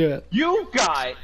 do it. You got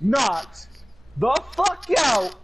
knocked the fuck out